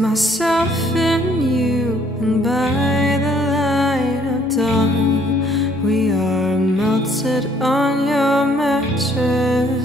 myself in you, and by the light of dawn, we are melted on your mattress.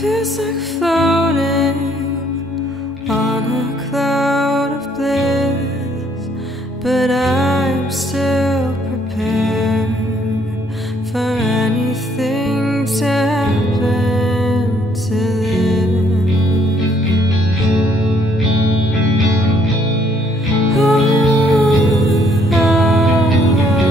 Feels like flying.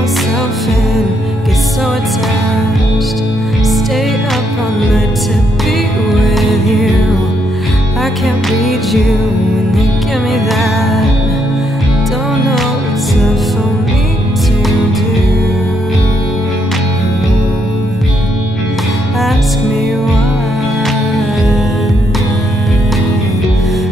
myself in, get so attached.